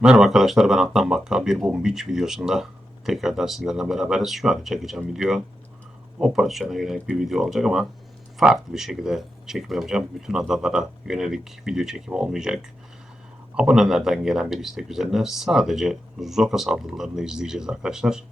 Merhaba arkadaşlar ben Adnan Bakka. Bir Boom Beach videosunda tekrardan sizlerle beraberiz. Şu an çekeceğim video operasyona yönelik bir video olacak ama farklı bir şekilde çekim yapacağım. Bütün adalara yönelik video çekimi olmayacak. Abonelerden gelen bir istek üzerine sadece Zoka saldırılarını izleyeceğiz arkadaşlar.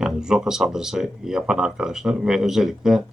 Yani Zoka saldırısı yapan arkadaşlar ve özellikle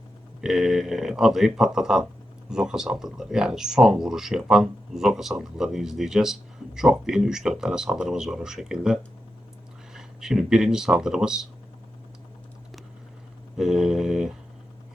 eee, adayı patlatan Zoka saldırıları. Yani son vuruşu yapan Zoka saldırılarını izleyeceğiz. Çok değil 3-4 tane saldırımız var o şekilde. Şimdi birinci saldırımız eee,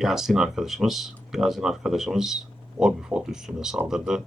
Yasin arkadaşımız. Yasin arkadaşımız Orbifold üstüne saldırdı.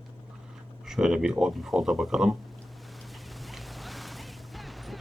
Şöyle bir Orbifold'a bakalım.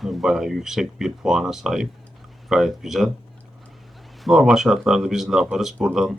Bayağı yüksek bir puana sahip. Gayet güzel. Normal şartlarda biz ne yaparız? Buradan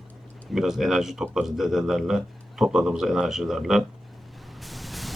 biraz enerji toplarız dedelerle. Topladığımız enerjilerle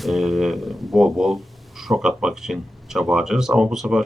eee, bol bol şok atmak için çaba harcarız. Ama bu sefer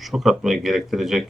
şok atmayı gerektirecek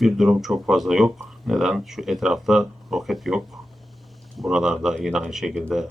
bir durum çok fazla yok. Neden? Şu etrafta roket yok. Buralarda yine aynı şekilde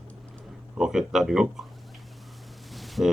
roketler yok. Eee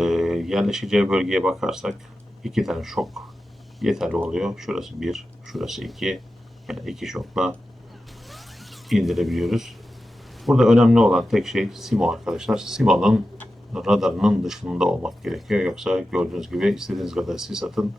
yerleşeceği bölgeye bakarsak iki tane şok yeterli oluyor. Şurası bir, şurası iki. Yani iki şokla indirebiliyoruz. Burada önemli olan tek şey Simo arkadaşlar. Simo'nun radarının dışında olmak gerekiyor. Yoksa gördüğünüz gibi istediğiniz kadar sis atın.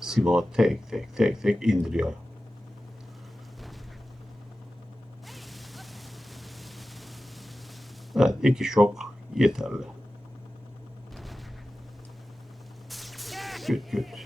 Simo tek tek tek tek indiriyor. Evet iki şok yeterli. Güt güt.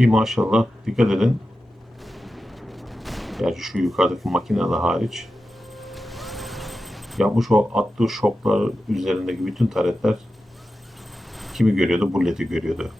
Ki maşallah dikkat edin. Gerçi şu yukarıdaki makineler hariç yapmış o attığı şoklar üzerindeki bütün taretler kimi görüyordu? Bulleti görüyordu.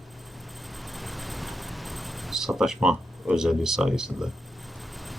Sataşma özelliği sayesinde.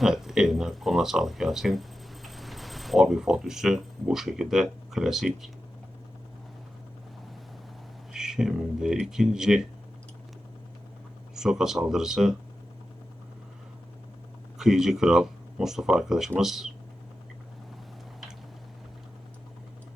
Evet, eline koluna sağlık Yasin. Orbifold üssü bu şekilde klasik. Şimdi ikinci Soka saldırısı. Kıyıcı Kral Mustafa arkadaşımız.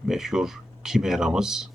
Meşhur Kimera'mız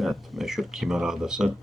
Evet, meşhur Kimera Adası.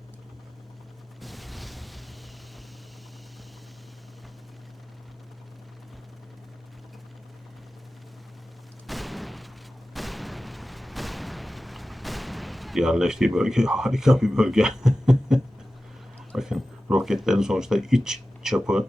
Yerleştiği bölge harika bir bölge. Bakın roketlerin sonuçta iç çapı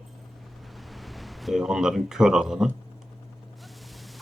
e, onların kör alanı.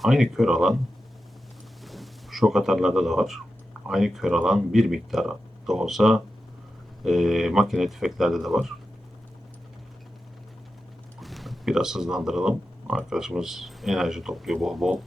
Aynı kör alan şok atarlarda da var aynı kör alan bir miktar da olsa e, makine tüfeklerde de var. Biraz hızlandıralım. Arkadaşımız enerji topluyor bol bol.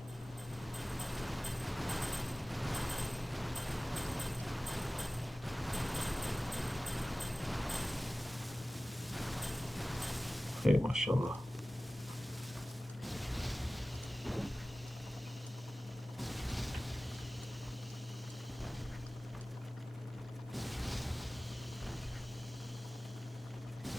Hey maşallah.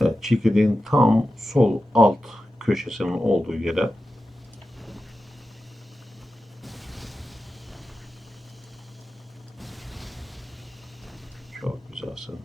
Evet, çekirdeğin tam sol alt köşesinin olduğu yere çok güzelsin.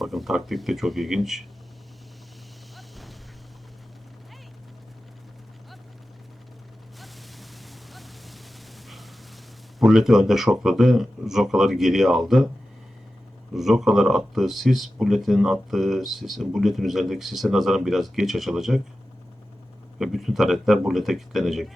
Bakın taktik de çok ilginç. Bullet'i önde şokladı. Zokaları geriye aldı. Zokaları attığı sis, Bullet'in attığı sis, Bullet'in üzerindeki sise nazaran biraz geç açılacak. Ve bütün taretler Bullet'e kilitlenecek.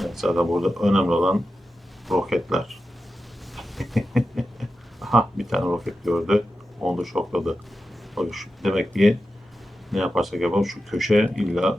Evet, zaten burada önemli olan roketler. Ha bir tane roket gördü. Onu da şokladı. Demek ki ne yaparsak yapalım şu köşe illa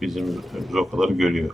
bizim zokaları görüyor.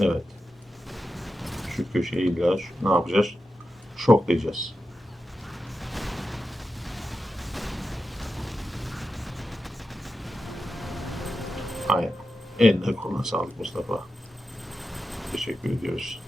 Evet. Şu köşeyi illa ne yapacağız? Şoklayacağız. Aynen. Eline koluna sağlık Mustafa. Teşekkür ediyoruz.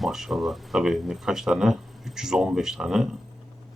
Maşallah. Tabii ne kaç tane? 315 tane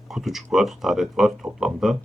kutucuk var, taret var toplamda.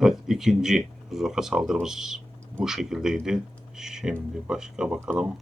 Evet, ikinci Zoka saldırımız bu şekildeydi. Şimdi başka bakalım.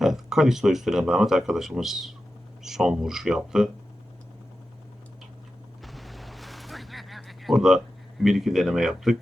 Evet, Kalisto üstüne Mehmet arkadaşımız son vuruşu yaptı. Burada bir iki deneme yaptık.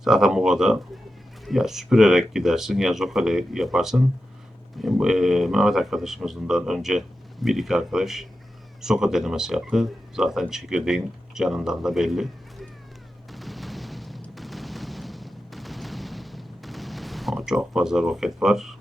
Zaten bu da ya süpürerek gidersin ya zokale yaparsın. E, Mehmet arkadaşımızdan önce bir iki arkadaş zoka denemesi yaptı. Zaten çekirdeğin canından da belli. Ama çok fazla roket var.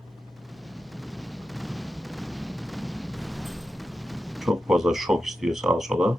Çok fazla şok istiyor sağa sola.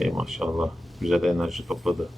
Ey maşallah. Güzel enerji topladı.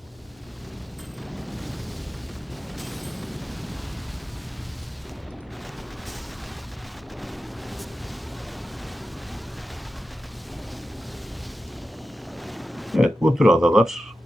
Evet bu tür adalar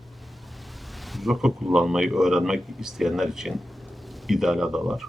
Zoka kullanmayı öğrenmek isteyenler için ideal adalar.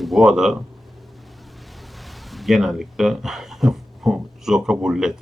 Bu ada genellikle bu Zoka bullet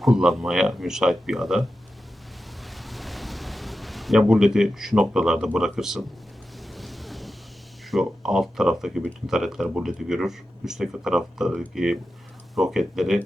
kullanmaya müsait bir ada. Ya bulleti şu noktalarda bırakırsın. Şu alt taraftaki bütün taretler bulleti görür. Üstteki taraftaki roketleri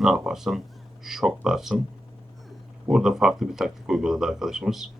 ne yaparsın? Şoklarsın. Burada farklı bir taktik uyguladı arkadaşımız.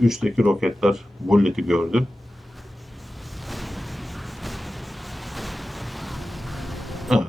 Şu üstteki roketler bulleti gördü. Evet.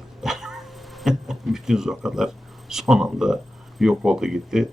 Bütün zokalar son anda yok oldu gitti.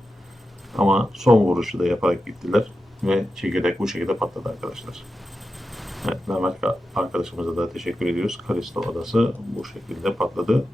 Ama son vuruşu da yaparak gittiler ve çekirdek bu şekilde patladı arkadaşlar. Evet, Mehmet arkadaşımıza da teşekkür ediyoruz. Kalisto adası bu şekilde patladı.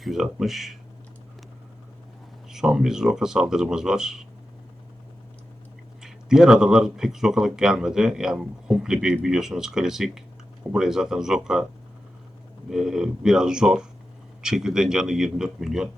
260. Son bir Zoka saldırımız var. Diğer adalar pek Zoka'lık gelmedi. Yani Humpli bir biliyorsunuz klasik. Buraya zaten Zoka e, biraz zor. Çekirdeğin canı 24 milyon.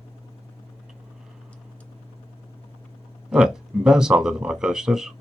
Evet, ben saldırdım arkadaşlar.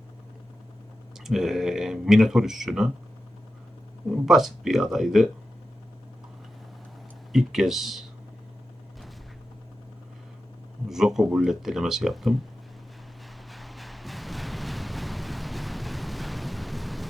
E, Minotaur üssüne. Basit bir adaydı. İlk kez Zoko bullet denemesi yaptım.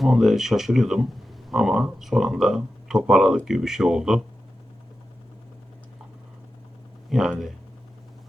Onu da şaşırıyordum ama son anda toparladık gibi bir şey oldu. Yani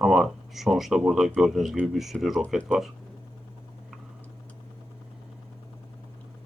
ama sonuçta burada gördüğünüz gibi bir sürü roket var.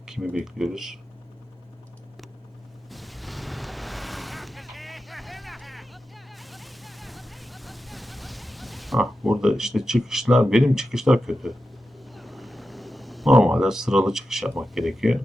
Kimi bekliyoruz? Ah burada işte çıkışlar benim çıkışlar kötü. Normalde sıralı çıkış yapmak gerekiyor.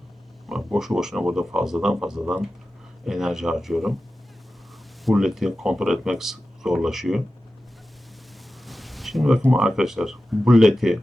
Bak, boşu boşuna burada fazladan fazladan enerji harcıyorum. Bulleti kontrol etmek zorlaşıyor. Şimdi bakın arkadaşlar bulleti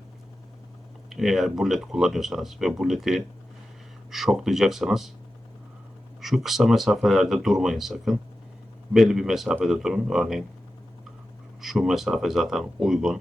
eğer bullet kullanıyorsanız ve bulleti şoklayacaksanız şu kısa mesafelerde durmayın sakın. Belli bir mesafede durun. Örneğin şu mesafe zaten uygun.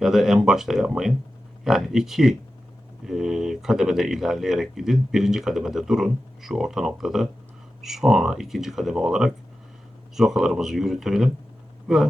ya da en başta yapmayın. Yani iki e, kademede ilerleyerek gidin. Birinci kademede durun. Şu orta noktada. Sonra ikinci kademe olarak zokalarımızı yürütelim ve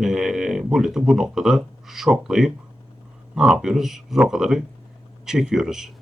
e, bulleti bu noktada şoklayıp ne yapıyoruz? Zokaları çekiyoruz.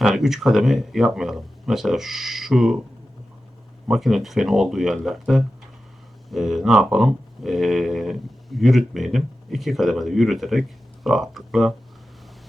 Yani 3 kademe yapmayalım. Mesela şu makine tüfeğinin olduğu yerlerde e, ne yapalım? E, yürütmeyelim. İki kademede yürüterek rahatlıkla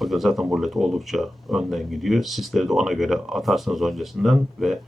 bakın zaten bullet oldukça önden gidiyor. Sisleri de ona göre atarsınız öncesinden ve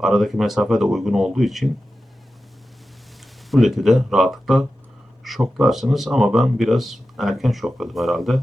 aradaki mesafe de uygun olduğu için bulleti de rahatlıkla şoklarsınız ama ben biraz erken şokladım herhalde.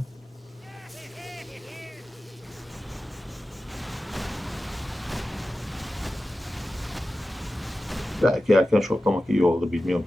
Belki erken şoklamak iyi oldu bilmiyorum.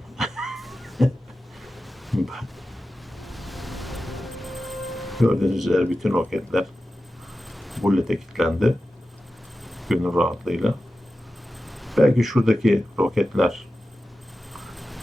Gördüğünüz üzere bütün roketler bullete kilitlendi. Gönül rahatlığıyla. Belki şuradaki roketler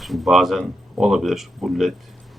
şimdi bazen olabilir bullet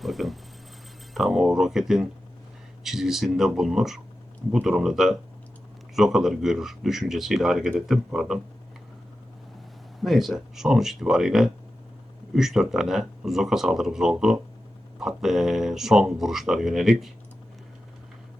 bakın tam o roketin çizgisinde bulunur. Bu durumda da zokaları görür düşüncesiyle hareket ettim. Pardon. Neyse sonuç itibariyle 3-4 tane zoka saldırımız oldu. Pat, e, son vuruşlar yönelik.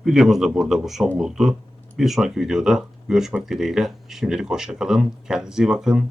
Videomuz da burada bu son buldu. Bir sonraki videoda görüşmek dileğiyle. Şimdilik hoşçakalın. Kendinize iyi bakın.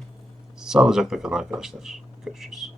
Sağlıcakla kalın arkadaşlar. Görüşürüz.